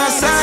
my side.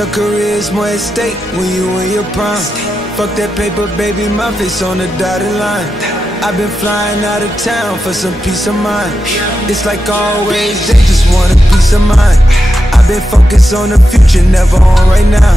The career is more at stake when you in your prime. Fuck that paper, baby, my face on the dotted line. I've been flying out of town for some peace of mind. It's like always, they just want a peace of mind. I've been focused on the future, never on right now.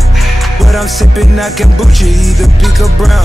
But I'm sipping that kombucha, either pink or brown.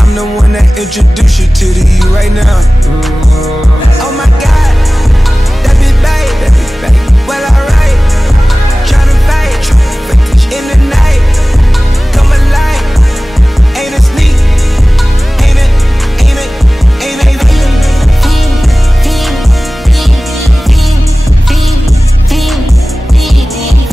I'm the one that introduced you to the you right now.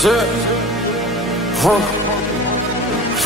Yeah. Huh.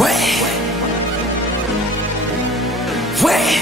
Wait. Wait.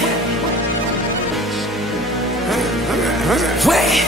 Wait.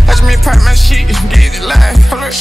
I just made pop my shit, get it live, hold up.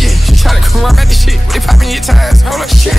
Yeah, you try to come around at the shit, they popping your tires, hold up. Shit.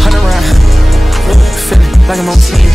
Hundred round, feeling like I'm on team.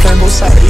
Playing both sides of these hoes.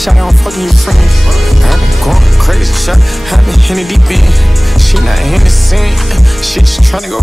Shot I'm fucking your friends. I been going crazy, shot, I been in the deep end. She not in the scene, she just tryna go.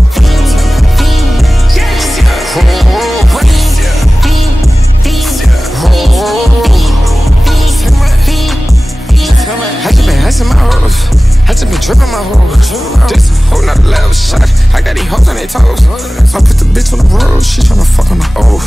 I just been icing my hoes. Just been dripping my hoes. This whole nother level shot. I got these hoes on their toes. I put the bitch on the road. She tryna fuck on my old.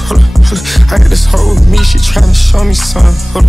I got this hoe with me. She tryna show me something.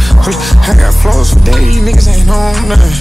I got flows for days. Niggas ain't on nothing.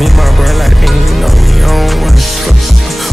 Me and my bro like me. You know we on one.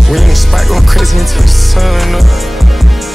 We in the spot going crazy until the sun up.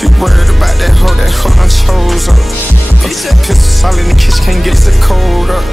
You worried about that hoe, that hoe I chose up. Pistol solid in the kitchen, can't get the cold up,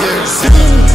yeah.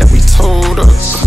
yeah, we told us.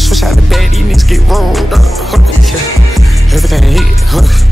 Switch out the bed, these niggas get rolled up. Yeah, Everything hit, huh?